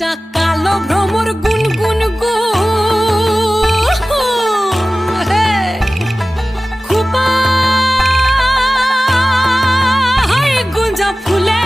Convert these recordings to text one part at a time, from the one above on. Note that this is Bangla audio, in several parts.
একটা কালো ভ্রমর গুন গুন হায় গুঞ্জা ফুলে।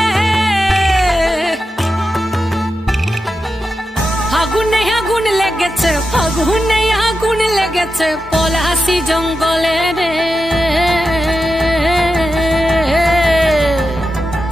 ফাগুনে আগুন লেগেছে ফাগুনে আগুন লেগেছে পলাশি জঙ্গলে রে।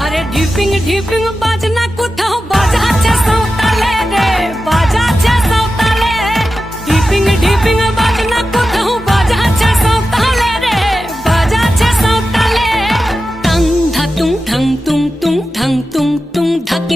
আরে ঢিপিং ঢিপিং বাজনা কোথাও বাজাচ্ছে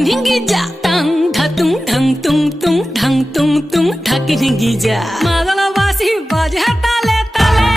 ধাকিন হিঙ্গি যা টাং ধাতুং ঠাং তুং তুং ঠাং তুং তুং ধাকিন হিঙ্গি যা মাদলবাসী বাজে তালে তালে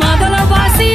মাদলবাসী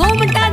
ঘুমটা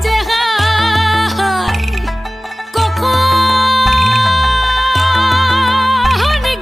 কখন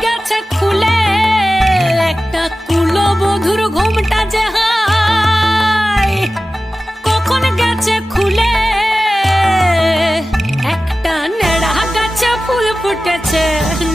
গেছে খুলে? একটা ঘুমটা কখন খুলে? একটা নেড়া গাছে ফুল ফুটেছে,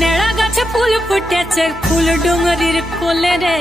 নেড়া গাছে ফুল ফুটেছে, ফুল ডুঙরির কোলে রে।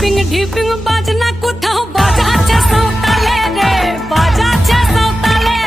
ঢিপিং ঢিপিং, বাজনা কোথাও বাজাচ্ছে সাঁওতালে রে বাজাচ্ছে সাঁওতালে।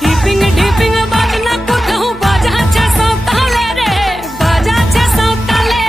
ঢিপিং ঢিপিং, বাজনা কোথাও বাজাচ্ছে সাঁওতালে রে বাজাচ্ছে সাঁওতালে।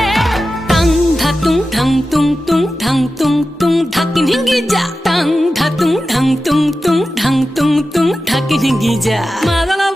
টাং ধাতুং ঠাং তুং তুং ঠাং তুং তুং ধাকিন হিঙ্গি যা। টাং ধাতুং ঠাং তুং তুং ঠাং তুং তুং ধাকিন হিঙ্গি যা। মাদলবাসী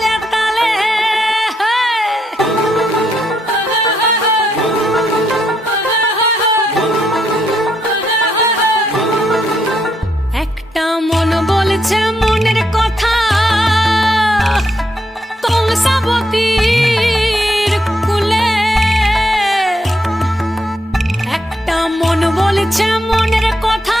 মন মনের কথা।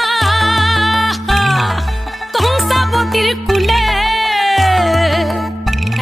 কংসাবতীর কুলে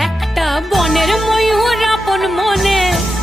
একটা বনের ময়ূর আপন মনে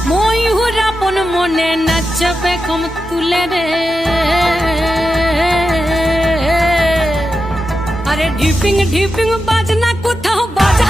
ময়ূর আপন মনে নাচবে কম তুলে রে। আরে ঢিপিং ঢিপিং বাজনা কোথাও বাজাচ্ছে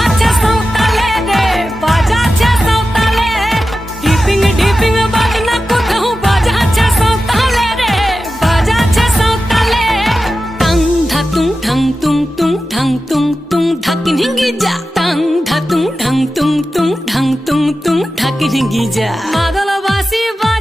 হিঙ্গি যা টাং ঢাতুং ঢাং তুং তুং ঢাং তুং তুং ঢাকি ঢিঙ্গি যা মাদলবাসী বা